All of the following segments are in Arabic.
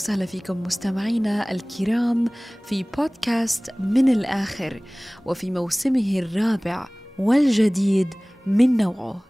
وسهلا فيكم مستمعينا الكرام في بودكاست من الآخر وفي موسمه الرابع والجديد من نوعه.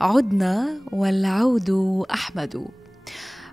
عدنا والعود أحمد.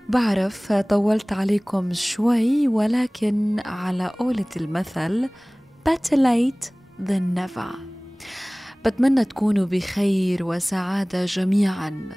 بعرف طولت عليكم شوي ولكن على قولة المثل better late than never. بتمنى تكونوا بخير وسعادة جميعا.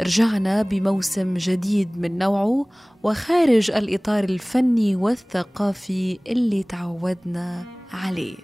رجعنا بموسم جديد من نوعه وخارج الإطار الفني والثقافي اللي تعودنا عليه.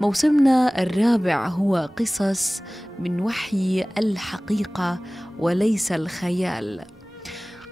موسمنا الرابع هو قصص من وحي الحقيقة وليس الخيال.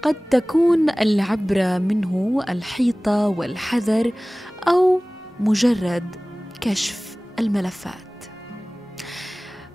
قد تكون العبرة منه الحيطة والحذر أو مجرد كشف الملفات.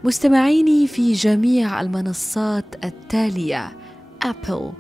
مستمعيني في جميع المنصات التالية أبل،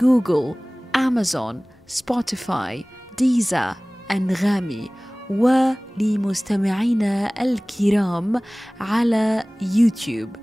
جوجل، أمازون، سبوتيفاي، Deezer، أنغامي ولمستمعينا الكرام على يوتيوب.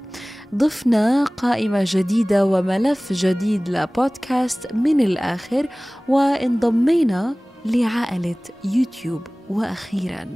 ضفنا قائمة جديدة وملف جديد لبودكاست من الآخر وانضمينا لعائلة يوتيوب. وأخيرا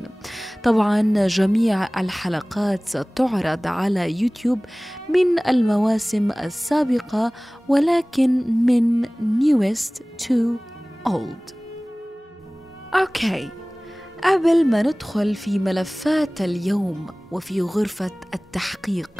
طبعا جميع الحلقات ستعرض على يوتيوب من المواسم السابقة ولكن من newest to old. أوكي قبل ما ندخل في ملفات اليوم وفي غرفة التحقيق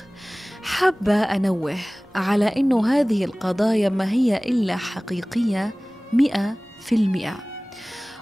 حابة أنوه على إنه هذه القضايا ما هي إلا حقيقية مئة في المئة.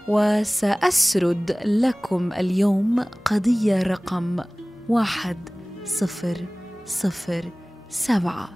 وسأسرد لكم اليوم قضية رقم واحد صفر صفر سبعة.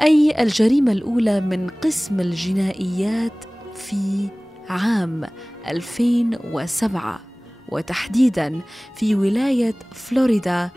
أي الجريمة الأولى من قسم الجنائيات في عام 2007 وتحديدا في ولاية فلوريدا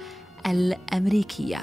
الأمريكية.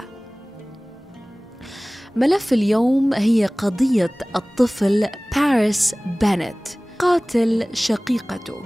ملف اليوم هي قضية الطفل باريس بانت. قاتل شقيقته.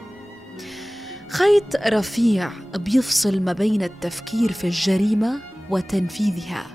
خيط رفيع بيفصل ما بين التفكير في الجريمة وتنفيذها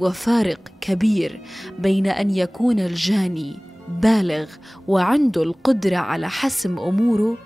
وفارق كبير بين أن يكون الجاني بالغ وعنده القدرة على حسم أموره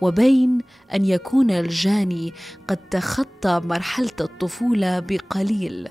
وبين أن يكون الجاني قد تخطى مرحلة الطفولة بقليل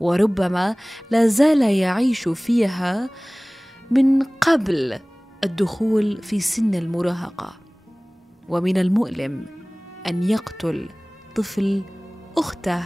وربما لا زال يعيش فيها من قبل الدخول في سن المراهقة ومن المؤلم أن يقتل طفل أخته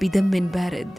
بدم بارد.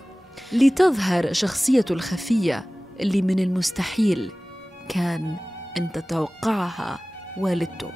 لتظهر شخصيته الخفية اللي من المستحيل كان أن تتوقعها والدته.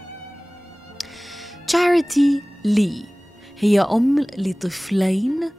تشاريتي لي هي أم لطفلين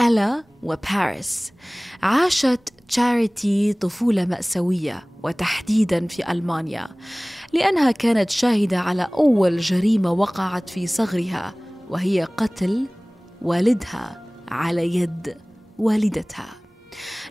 ألا وباريس. عاشت تشاريتي طفولة مأساوية وتحديدا في ألمانيا لأنها كانت شاهدة على أول جريمة وقعت في صغرها وهي قتل والدها على يد والدتها.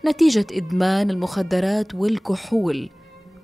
نتيجة إدمان المخدرات والكحول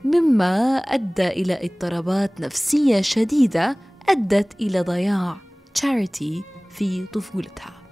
مما أدى إلى اضطرابات نفسية شديدة أدت إلى ضياع تشاريتي في طفولتها.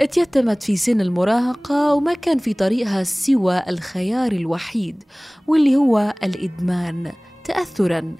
اتيتمت في سن المراهقة وما كان في طريقها سوى الخيار الوحيد واللي هو الإدمان تأثرا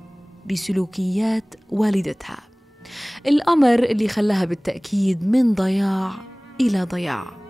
بسلوكيات والدتها. الأمر اللي خلاها بالتأكيد من ضياع إلى ضياع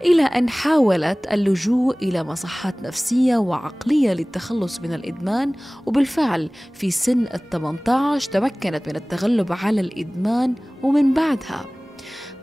إلى أن حاولت اللجوء إلى مصحات نفسية وعقلية للتخلص من الإدمان وبالفعل في سن ال 18 تمكنت من التغلب على الإدمان ومن بعدها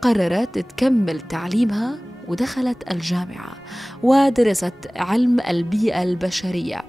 قررت تكمل تعليمها ودخلت الجامعة ودرست علم البيئة البشرية.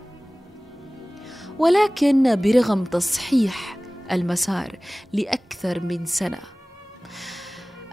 ولكن برغم تصحيح المسار لأكثر من سنة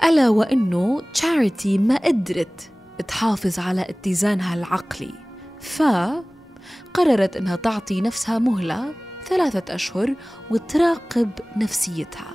ألا وأنه تشاريتي ما قدرت تحافظ على اتزانها العقلي فقررت أنها تعطي نفسها مهلة ثلاثة أشهر وتراقب نفسيتها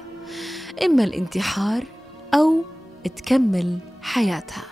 إما الانتحار أو تكمل حياتها.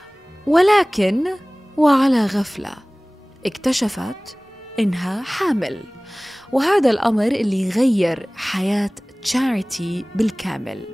ولكن وعلى غفلة اكتشفت إنها حامل. وهذا الأمر اللي غير حياة تشاريتي بالكامل.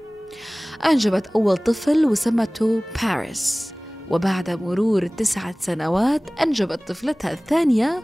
أنجبت أول طفل وسمته باريس وبعد مرور تسعة سنوات أنجبت طفلتها الثانية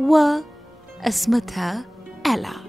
وأسمتها ألا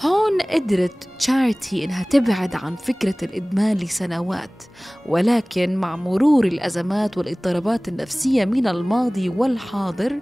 هون قدرت تشاريتي إنها تبعد عن فكرة الإدمان لسنوات ولكن مع مرور الأزمات والاضطرابات النفسية من الماضي والحاضر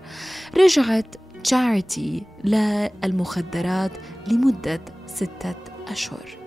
رجعت تشاريتي للمخدرات لمدة ستة أشهر.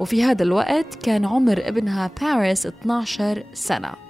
وفي هذا الوقت كان عمر ابنها باريس 12 سنة.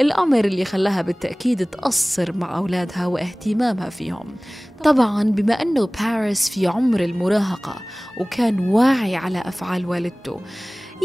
الأمر اللي خلاها بالتأكيد تقصر مع أولادها واهتمامها فيهم. طبعا. بما أنه باريس في عمر المراهقة وكان واعي على أفعال والدته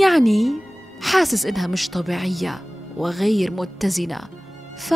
يعني حاسس إنها مش طبيعية وغير متزنة. ف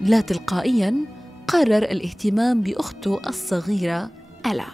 لا تلقائيا قرر الاهتمام بأخته الصغيرة ألا.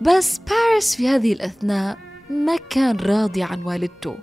بس باريس في هذه الأثناء ما كان راضي عن والدته.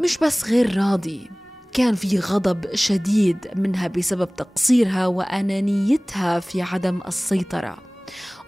مش بس غير راضي كان في غضب شديد منها بسبب تقصيرها وأنانيتها في عدم السيطرة.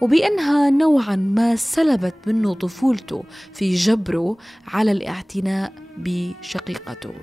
وبأنها نوعا ما سلبت منه طفولته في جبره على الاعتناء بشقيقته.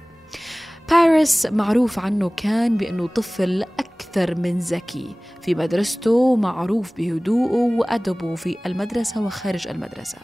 باريس معروف عنه كان بأنه طفل أكثر من ذكي. في مدرسته معروف بهدوءه وأدبه في المدرسة وخارج المدرسة.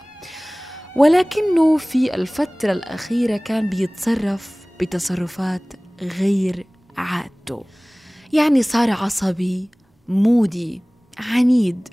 ولكنه في الفترة الأخيرة كان بيتصرف بتصرفات غير عادته. يعني صار عصبي مودي عنيد.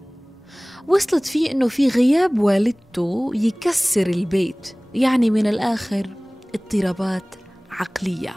وصلت فيه إنه في غياب والدته يكسر البيت يعني من الآخر اضطرابات عقلية.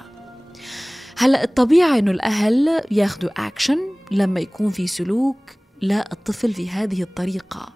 هلأ الطبيعي إنه الأهل ياخذوا اكشن لما يكون في سلوك لا الطفل في هذه الطريقة.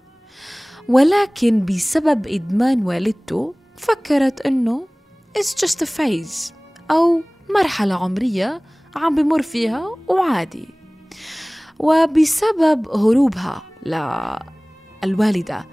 ولكن بسبب إدمان والدته فكرت إنه it's just a phase. أو مرحلة عمرية عم بمر فيها وعادي. وبسبب هروبها للوالدة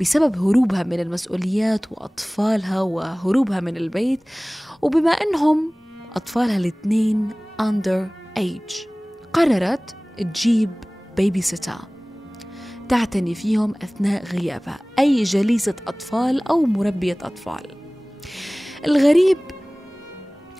بسبب هروبها من المسؤوليات وأطفالها وهروبها من البيت وبما أنهم أطفالها الاثنين under age قررت تجيب بيبي سيتر تعتني فيهم أثناء غيابها أي جليسة أطفال أو مربية أطفال. الغريب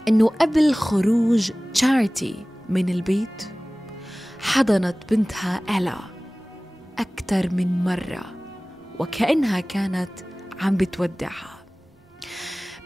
أنه قبل خروج تشاريتي من البيت حضنت بنتها ألا أكثر من مرة وكأنها كانت عم بتودعها.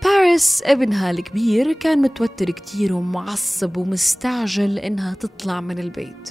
باريس ابنها الكبير كان متوتر كتير ومعصب ومستعجل إنها تطلع من البيت.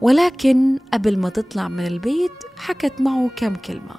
ولكن قبل ما تطلع من البيت حكت معه كم كلمة.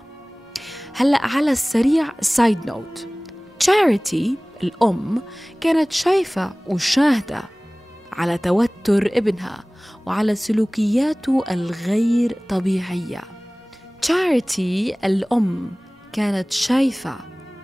هلأ على السريع side note تشاريتي الأم كانت شايفة وشاهدة على توتر ابنها وعلى سلوكياته الغير طبيعية. تشاريتي الأم كانت شايفة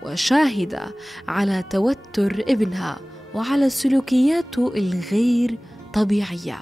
وشاهدة على توتر ابنها وعلى سلوكياته الغير طبيعية.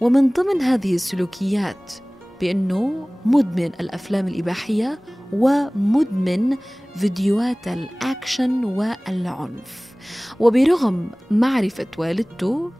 ومن ضمن هذه السلوكيات بأنه مدمن الأفلام الإباحية ومدمن فيديوهات الأكشن والعنف. وبرغم معرفة والدته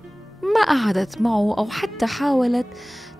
ما قعدت معه أو حتى حاولت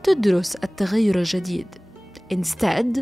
تدرس التغير الجديد. Instead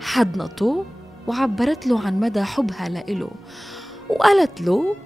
حضنته وعبرت له عن مدى حبها لإله وقالت له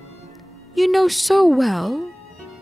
You know so well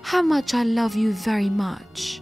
how much I love you very much.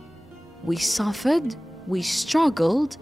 We suffered, we struggled,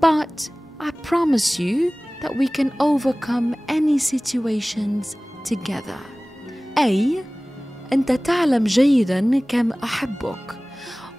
but I promise you that we can overcome any situations together. أي أنت تعلم جيدا كم أحبك.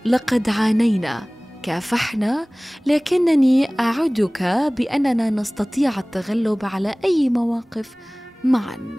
لقد عانينا كافحنا لكنني أعدك بأننا نستطيع التغلب على أي مواقف معا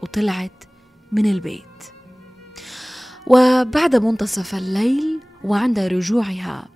وطلعت من البيت وبعد منتصف الليل وعند رجوعها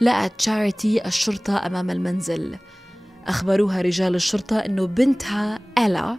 لقت تشاريتي الشرطة أمام المنزل. أخبروها رجال الشرطة أنه بنتها ألا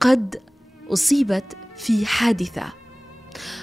قد أصيبت في حادثة.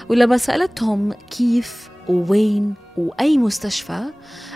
ولما سألتهم كيف ووين وأي مستشفى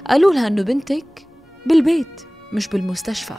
قالوا لها أنه بنتك بالبيت مش بالمستشفى.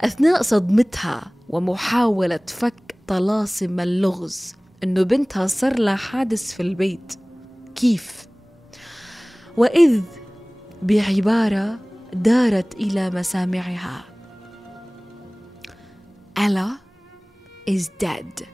أثناء صدمتها ومحاولة فك طلاسم اللغز إنه بنتها صار لها حادث في البيت كيف؟ وإذ بعبارة دارت إلى مسامعها. Ella is dead.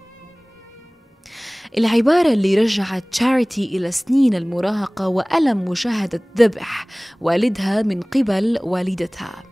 العبارة اللي رجعت تشاريتي إلى سنين المراهقة وألم مشاهدة ذبح والدها من قبل والدتها.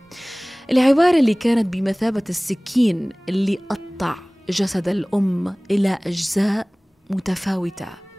العبارة اللي كانت بمثابة السكين اللي قطع جسد الأم إلى أجزاء متفاوتة.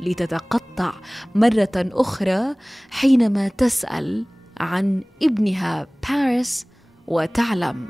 لتتقطع مرة أخرى حينما تسأل عن ابنها باريس وتعلم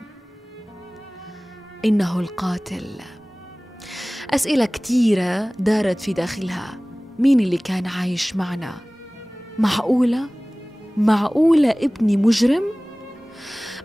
إنه القاتل أسئلة كتيرة دارت في داخلها مين اللي كان عايش معنا؟ معقولة؟ معقولة ابني مجرم؟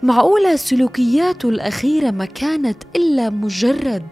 معقولة سلوكياته الأخيرة ما كانت إلا مجرد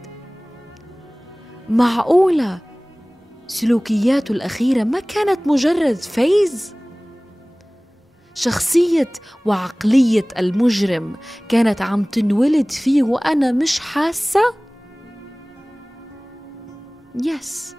معقولة سلوكياته الأخيرة ما كانت مجرد phase؟ شخصية وعقلية المجرم كانت عم تنولد فيه وأنا مش حاسة؟ yes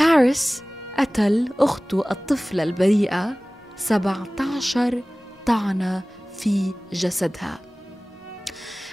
باريس قتل أخته الطفلة البريئة 17 طعنة في جسدها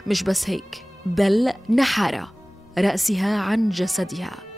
مش بس هيك بل نحر رأسها عن جسدها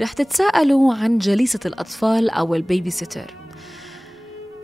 رح تتساءلوا عن جليسة الأطفال أو ال babysitter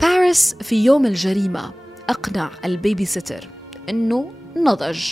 باريس في يوم الجريمة أقنع ال babysitter أنه نضج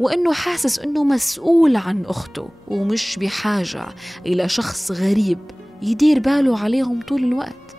وأنه حاسس أنه مسؤول عن أخته ومش بحاجة إلى شخص غريب يدير باله عليهم طول الوقت.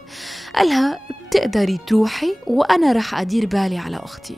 قالها بتقدري تروحي وأنا رح أدير بالي على أختي.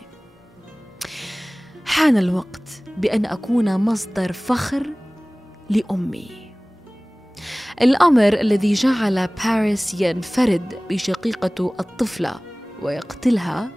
حان الوقت بأن أكون مصدر فخر لأمي. الأمر الذي جعل باريس ينفرد بشقيقته الطفلة ويقتلها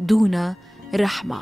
دون رحمة.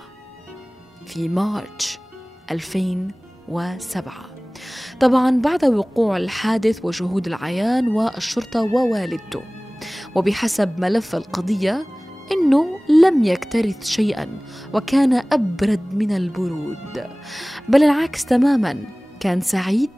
في مارش 2007 طبعا بعد وقوع الحادث وشهود العيان والشرطة ووالدته وبحسب ملف القضية إنه لم يكترث شيئا وكان أبرد من البرود. بل العكس تماما كان سعيد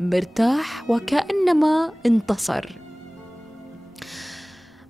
مرتاح وكأنما انتصر.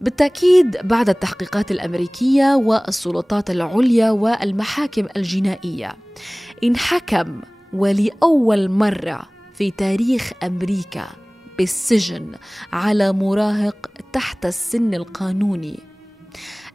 بالتأكيد بعد التحقيقات الأمريكية والسلطات العليا والمحاكم الجنائية انحكم ولأول مرة في تاريخ أمريكا بالسجن على مراهق تحت السن القانوني.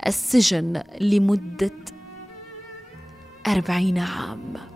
السجن لمدة أربعين عام.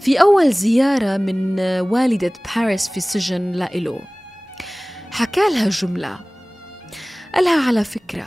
في أول زيارة من والدة باريس في السجن لإله. حكى لها جملة. قالها على فكرة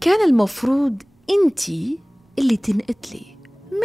كان المفروض أنتي اللي تنقتلي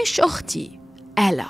مش أختي ألا.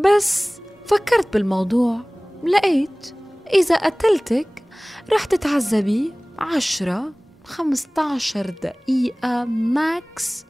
بس فكرت بالموضوع لقيت إذا قتلتك رح تتعذبي عشرة خمسة عشر دقيقة ماكس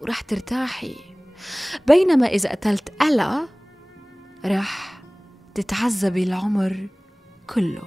ورح ترتاحي. بينما إذا قتلت ألا رح تتعذبي العمر كله.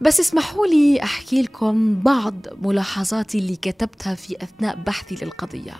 بس اسمحوا لي أحكي لكم بعض ملاحظاتي اللي كتبتها في أثناء بحثي للقضية.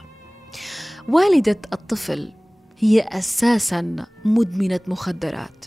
والدة الطفل هي أساسا مدمنة مخدرات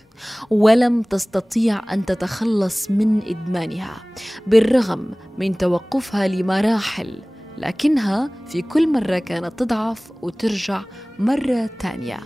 ولم تستطيع أن تتخلص من إدمانها بالرغم من توقفها لمراحل لكنها في كل مرة كانت تضعف وترجع مرة تانية.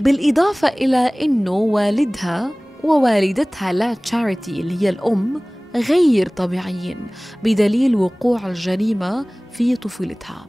بالإضافة إلى أنه والدها ووالدتها لا تشاريتي اللي هي الأم غير طبيعيين بدليل وقوع الجريمة في طفولتها.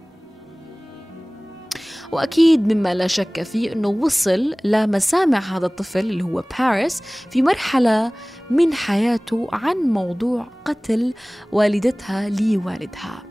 وأكيد مما لا شك فيه أنه وصل لمسامع هذا الطفل اللي هو باريس في مرحلة من حياته عن موضوع قتل والدتها لوالدها.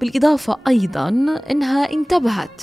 بالإضافة أيضا أنها انتبهت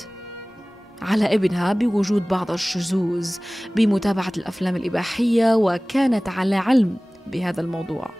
على ابنها بوجود بعض الشذوذ بمتابعة الأفلام الإباحية وكانت على علم بهذا الموضوع.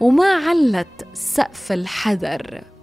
وما علت سقف الحذر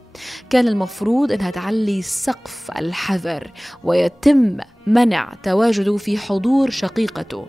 كان المفروض أنها تعلي سقف الحذر ويتم منع تواجده في حضور شقيقته.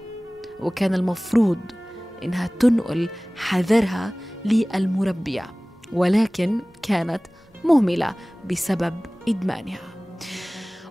وكان المفروض إنها تنقل حذرها للمربية ولكن كانت مهملة بسبب إدمانها.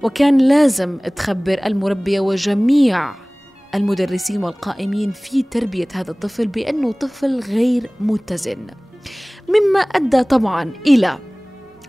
وكان لازم تخبر المربية وجميع المدرسين والقائمين في تربية هذا الطفل بأنه طفل غير متزن. مما أدى طبعا إلى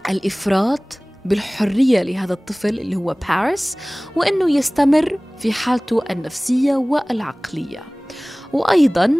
الإفراط بالحرية لهذا الطفل اللي هو باريس وأنه يستمر في حالته النفسية والعقلية. وأيضا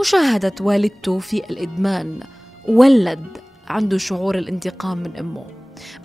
مشاهدة والدته في الإدمان ولد عنده شعور الانتقام من أمه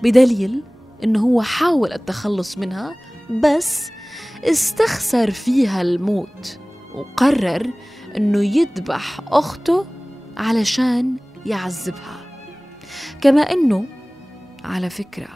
بدليل أنه هو حاول التخلص منها بس استخسر فيها الموت وقرر أنه يذبح أخته علشان يعذبها. كما أنه على فكرة.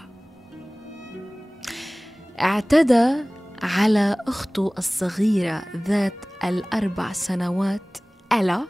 اعتدى على أخته الصغيرة ذات الأربع سنوات ألا؟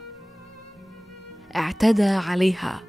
اعتدى عليها.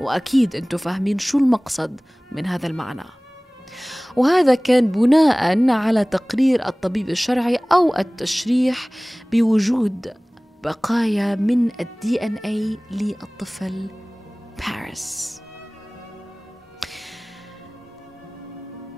وأكيد أنتم فاهمين شو المقصد من هذا المعنى. وهذا كان بناء على تقرير الطبيب الشرعي أو التشريح بوجود بقايا من الدي ان اي للطفل باريس.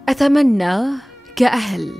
أتمنى كأهل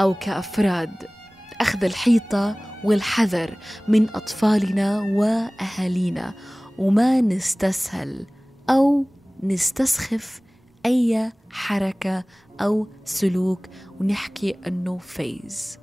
أو كأفراد أخذ الحيطة والحذر من أطفالنا وأهالينا وما نستسهل أو نستسخف أي حركة أو سلوك ونحكي إنه فيز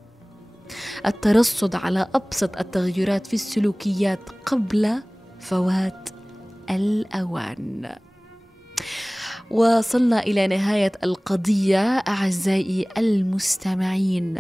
الترصد على أبسط التغيرات في السلوكيات قبل فوات الأوان. وصلنا إلى نهاية القضية أعزائي المستمعين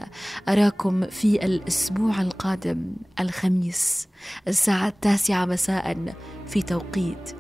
أراكم في الأسبوع القادم الخميس الساعة التاسعة مساء في توقيت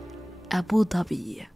أبو ظبي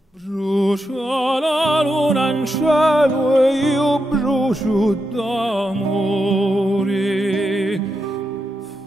cielo e io brucio d'amore.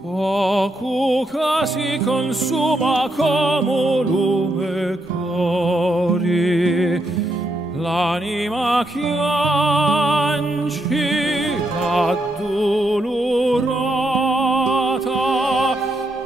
Fuoco che si consuma come lume cori. l'anima chianci addolorata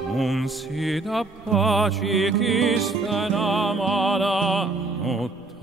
non si dà pace chi sta in amala nottata.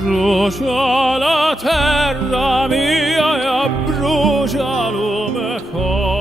Brucia la terra mia e brucia lume cor.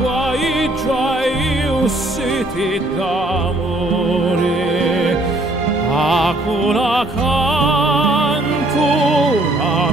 quai giaiusitit d'amore. Acuna cantura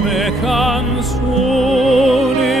me canzoni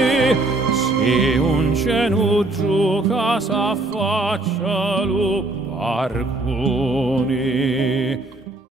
si un genu giucas a faccia lu parcuni